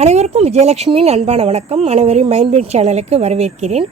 அனைவருக்கும் விஜயலட்சுமியின் அன்பான வணக்கம். அனைவரையும் மைண்ட்பீட் சேனலுக்கு வரவேற்கிறேன்.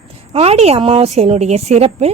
ஆடி அமாவாசையினுடைய சிறப்பு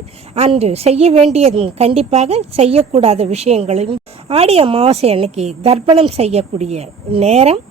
அன்று செய்ய வேண்டியதும் கண்டிப்பாக செய்யக்கூடாத விஷயங்களையும் ஆடி அமாவாசை அன்னைக்கு தர்ப்பணம் செய்யக்கூடிய நேரம்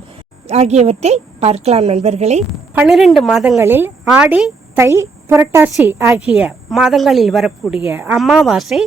ஆகியவற்றை பார்க்கலாம் நண்பர்களே. பன்னிரண்டு மாதங்களில் ஆடி தை புரட்டாசி ஆகிய மாதங்களில் வரக்கூடிய அமாவாசை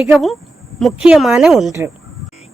மிகவும் முக்கியமான ஒன்று.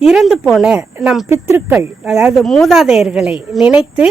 இறந்து போன நம் பித்ருக்கள் அதாவது மூதாதையர்களை நினைத்து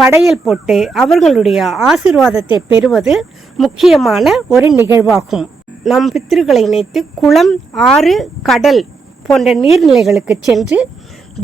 படையல் போட்டு அவர்களுடைய ஆசீர்வாதத்தை பெறுவது முக்கியமான ஒரு நிகழ்வாகும். நம் பித்ருக்களை நினைத்து குளம் ஆறு கடல் போன்ற நீர்நிலைகளுக்கு சென்று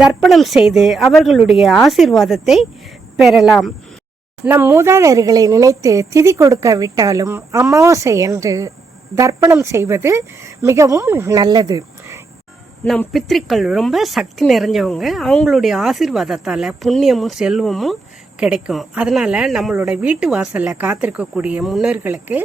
தர்ப்பணம் செய்து அவர்களுடைய ஆசீர்வாதத்தை பெறலாம். நம் மூதாதையர்களை நினைத்து திதி கொடுக்க விட்டாலும் அமாவாசை என்று தர்ப்பணம் செய்வது மிகவும் நல்லது. நம் பித்திருக்கள் ரொம்ப சக்தி நிறைஞ்சவங்க. அவங்களுடைய ஆசீர்வாதத்தால் புண்ணியமும் செல்வமும் கிடைக்கும். அதனால் நம்மளோட வீட்டு வாசலில் காத்திருக்கக்கூடிய முன்னோர்களுக்கு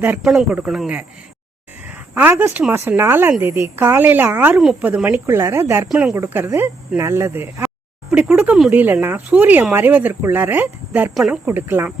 தர்ப்பணம் கொடுக்கணுங்க. ஆகஸ்ட் மாதம் நாலாம் தேதி காலையில் ஆறு முப்பது மணிக்குள்ளார தர்ப்பணம் கொடுக்கறது நல்லது. அப்படி கொடுக்க முடியலன்னா சூரியன் மறைவதற்குள்ளார தர்ப்பணம் கொடுக்கலாம்.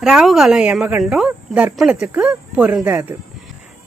ராவுகாலம் யமகண்டம் தர்ப்பணத்துக்கு பொருந்தாது.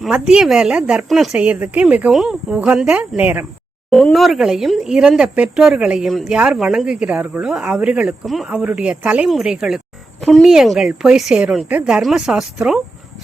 மத்திய வேலை தர்ப்பணம் செய்யறதுக்கு மிகவும் உகந்த நேரம். முன்னோர்களையும் இறந்த பெற்றோர்களையும் யார் வணங்குகிறார்களோ அவர்களுக்கும் அவருடைய தலைமுறைகளுக்கும் புண்ணியங்கள் போய் சேரும்ட்டு தர்மசாஸ்திரம்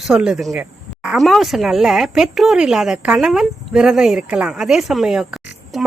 சொல்லுதுங்க. அமாவாசை நல்ல பெற்றோர் இல்லாத கணவன் விரதம் இருக்கலாம். அதே சமயம்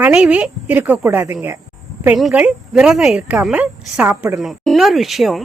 மனைவி இருக்கக்கூடாதுங்க. பெண்கள் விரதம் இருக்காம சாப்பிடணும். இன்னொரு விஷயம்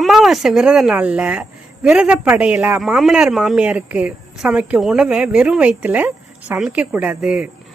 அமாவாசை விரத நாளில் விரத படையில மாமனார் மாமியாருக்கு சமைக்கும் உணவை வெறும் வயிற்றுல சமைக்கக்கூடாது.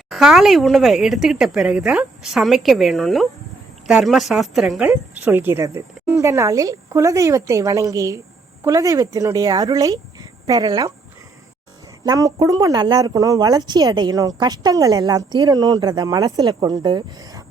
காலை உணவை எடுத்துக்கிட்ட பிறகுதான் சமைக்க வேணும்னு தர்ம சாஸ்திரங்கள் சொல்கிறது. இந்த நாளில் குலதெய்வத்தை வணங்கி குலதெய்வத்தினுடைய அருளை பெறலாம். நம்ம குடும்பம் நல்லா இருக்கணும் வளர்ச்சி அடையணும் கஷ்டங்கள் எல்லாம் தீரணுன்றத மனசில் கொண்டு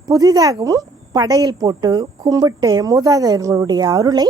புதிதாகவும் படையல் போட்டு கும்பிட்டு மூதாதையர்களுடைய அருளை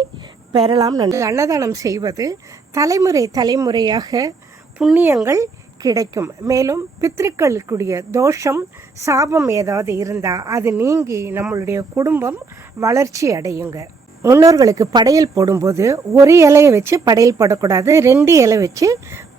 பெறலாம். நன்றி அன்னதானம் செய்வது தலைமுறை தலைமுறையாக புண்ணியங்கள் கிடைக்கும். மேலும் பித்திருக்களுக்குரிய தோஷம் சாபம் ஏதாவது இருந்தால் அது நீங்கி நம்மளுடைய குடும்பம் வளர்ச்சி அடையுங்க. முன்னோர்களுக்கு படையல் போடும்போது ஒரு இலையை வச்சு படையல் போடக்கூடாது ரெண்டு இலை வச்சு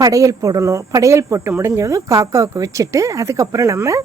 படையல் போடணும். படையல் போட்டு முடிஞ்சதும் காக்காவுக்கு வச்சுட்டு அதுக்கப்புறம் நம்ம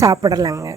சாப்பிடலாங்க.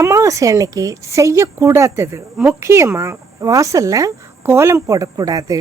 அமாவாசை அன்னைக்கு செய்யக்கூடாதது முக்கியமாக வாசலில் கோலம் போடக்கூடாது.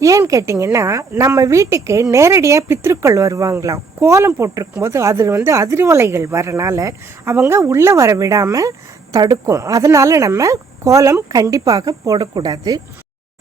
ஏன்னு கேட்டிங்கன்னா நம்ம வீட்டுக்கு நேரடியாக பித்ருக்கள் வருவாங்களாம். கோலம் போட்டிருக்கும் போது அது வந்து அதிர்வலைகள் வரனால அவங்க உள்ளே வர விடாமல் தடுக்கும். அதனால நம்ம கோலம் கண்டிப்பாக போடக்கூடாது.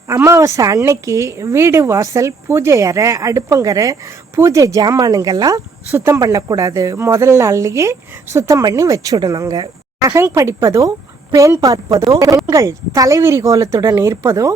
அமாவாசை அன்னைக்கு வீடு வாசல் பூஜை அறை அடுப்பங்கரை பூஜை ஜாமானுங்கெல்லாம் சுத்தம் பண்ணக்கூடாது. முதல் நாள்லேயே சுத்தம் பண்ணி வச்சுடணுங்க. நகம் படிப்பதோ பெண் பார்ப்பதோ பெண்கள் தலைவிரி கோலத்துடன் இருப்பதோ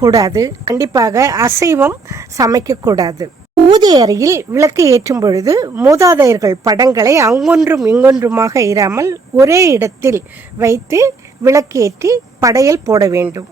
கூடாது. கண்டிப்பாக அசைவம் சமைக்கக்கூடாது பூஜை அறையில் விளக்கு ஏற்றும் பொழுது மூதாதையர்கள் படங்களை அங்கொன்றும் இங்கொன்றுமாக இராமல் ஒரே இடத்தில் வைத்து விளக்கேற்றி படையல் போட வேண்டும்.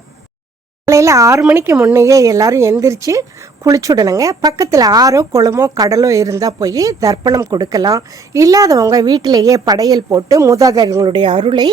காலையில் ஆறு மணிக்கு முன்னையே எல்லாரும் எந்திரிச்சு குளிச்சுடணுங்க. பக்கத்தில் ஆறோ குளமோ கடலோ இருந்தால் போய் தர்ப்பணம் கொடுக்கலாம். இல்லாதவங்க வீட்டிலேயே படையல் போட்டு மூதாதையர்களுடைய அருளை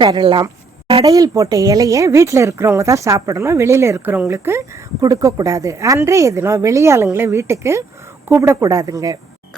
பெறலாம் கடையில் போட்ட இலையை வீட்டில் இருக்கிறவங்க தான் சாப்பிடணும். வெளியில் இருக்கிறவங்களுக்கு கொடுக்கக்கூடாது. அன்றைய தினம் வெளியாளுங்களை வீட்டுக்கு கூப்பிடக்கூடாதுங்க.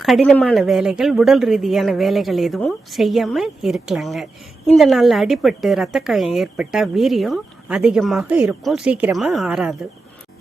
கடினமான வேலைகள் உடல் ரீதியான வேலைகள் எதுவும் செய்யாமல் இருக்கலாங்க. இந்த நாளில் அடிபட்டு ரத்தக்காயம் காயம் ஏற்பட்டால் வீரியம் அதிகமாக இருக்கும். சீக்கிரமாக ஆறாது.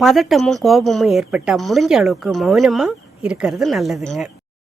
பதட்டமும் கோபமும் ஏற்பட்டால் முடிஞ்ச அளவுக்கு மௌனமாக இருக்கிறது நல்லதுங்க.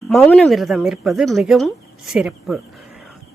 மௌன விரதம் இருப்பது மிகவும் சிறப்பு.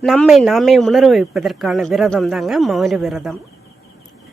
நம்மை நாமே உணர வைப்பதற்கான விரதம் தாங்க மௌன விரதம்.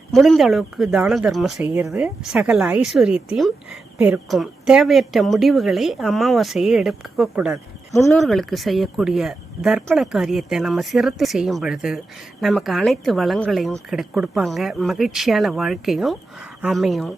முடிந்த அளவுக்கு தான தர்மம் செய்கிறது. சகல ஐஸ்வர்யத்தையும் பெருக்கும். தேவையற்ற முடிவுகளை அமாவாசையை எடுக்கக்கூடாது முன்னோர்களுக்கு செய்யக்கூடிய தர்ப்பண காரியத்தை நம்ம சிறத்து செய்யும் பொழுது நமக்கு அனைத்து வளங்களையும் கிடை கொடுப்பாங்க. மகிழ்ச்சியான வாழ்க்கையும் அமையும்.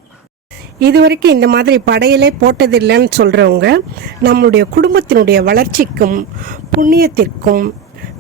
இதுவரைக்கும் இந்த மாதிரி படையிலே போட்டதில்லைன்னு சொல்கிறவங்க நம்மளுடைய குடும்பத்தினுடைய வளர்ச்சிக்கும் புண்ணியத்திற்கும்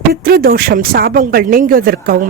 பித்ருதோஷம் சாபங்கள் நீங்குவதற்கும்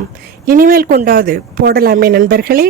இனிமேல் கொண்டாவது போடலாமே நண்பர்களே.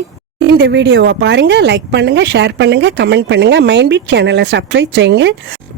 இந்த வீடியோவை பாருங்க லைக் பண்ணுங்க ஷேர் பண்ணுங்க கமெண்ட் பண்ணுங்க. மைண்ட்பீட் சேனலை சப்ஸ்கிரைப் செய்யுங்க.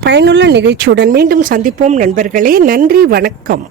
பயனுள்ள நிகழ்ச்சியுடன் மீண்டும் சந்திப்போம் நண்பர்களே. நன்றி வணக்கம்.